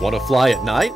Want to fly at night?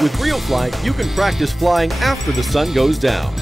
With RealFlight, you can practice flying after the sun goes down.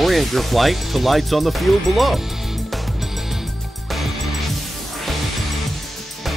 Orient your flight to lights on the field below.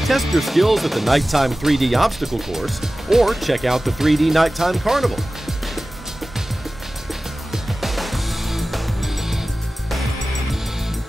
Test your skills at the Nighttime 3D Obstacle Course or check out the 3D Nighttime Carnival.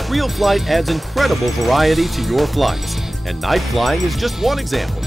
RealFlight adds incredible variety to your flights, and night flying is just one example.